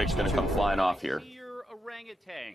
pick's going to come flying off here. Orangutan.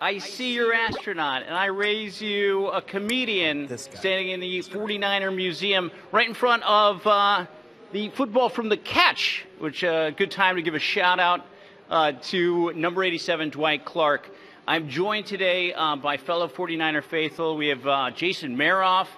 I see your astronaut, and I raise you a comedian standing in the 49er Museum right in front of uh, the football from the catch, which a uh, good time to give a shout out uh, to number 87, Dwight Clark. I'm joined today uh, by fellow 49er faithful. We have uh, Jason Maroff,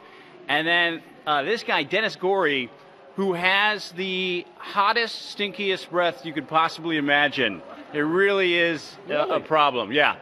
and then uh, this guy, Dennis Gorey, who has the hottest, stinkiest breath you could possibly imagine. It really is a- a problem. Yeah.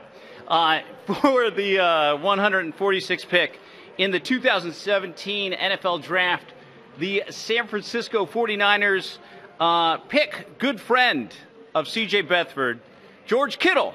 Uh, for the uh, 146th pick in the 2017 NFL Draft, the San Francisco 49ers uh, pick good friend of CJ Beathard, George Kittle,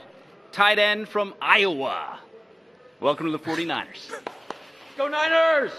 tight end from Iowa. Welcome to the 49ers. Go Niners!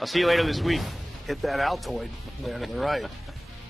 I'll see you later this week. Hit that Altoid there to the right.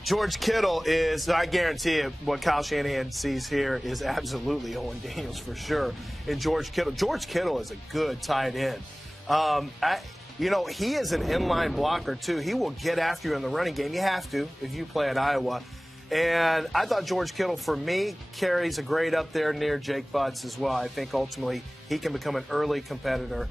George Kittle is, I guarantee you, what Kyle Shanahan sees here is absolutely Owen Daniels for sure. And George Kittle, George Kittle is a good tight end. Um, I, you know, he is an inline blocker too. He will get after you in the running game. You have to if you play at Iowa. And I thought George Kittle, for me, carries a grade up there near Jake Butts as well. I think ultimately he can become an early competitor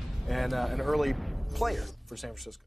and uh, an early player for San Francisco.